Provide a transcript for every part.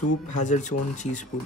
soup has its own cheese pool.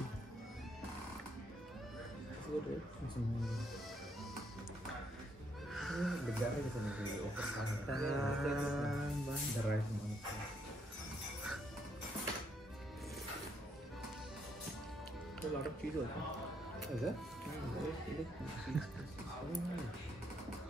A lot of cheese also. Is it?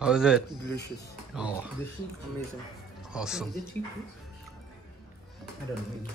How is it? Delicious. Oh, Amazing. awesome. Is it cheap? I don't know.